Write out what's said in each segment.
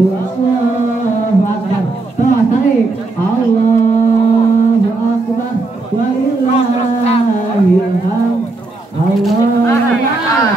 Allahu Akbar. Telah tarik. Allahu Akbar. Wa lillahil hamd Allahu Akbar.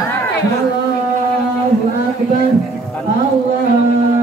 Allahu Akbar. Allah